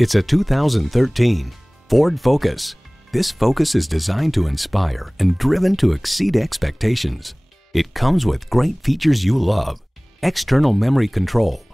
It's a 2013 Ford Focus. This Focus is designed to inspire and driven to exceed expectations. It comes with great features you love. External memory control,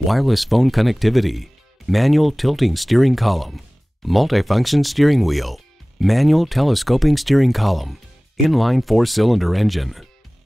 wireless phone connectivity, manual tilting steering column, multifunction steering wheel, manual telescoping steering column, inline four-cylinder engine,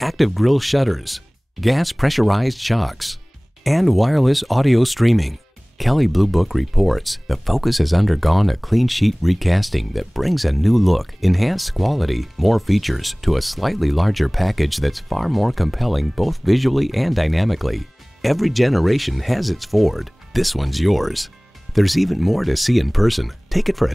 active grille shutters, gas pressurized shocks, and wireless audio streaming. Kelley Blue Book reports the Focus has undergone a clean sheet recasting that brings a new look, enhanced quality, more features to a slightly larger package that's far more compelling both visually and dynamically. Every generation has its Ford. This one's yours. There's even more to see in person. Take it for a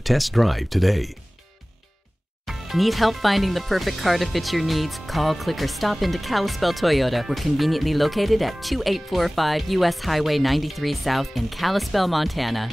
test drive today. Need help finding the perfect car to fit your needs? Call, click, or stop into Kalispell Toyota. We're conveniently located at 2845 US Highway 93 South in Kalispell, Montana.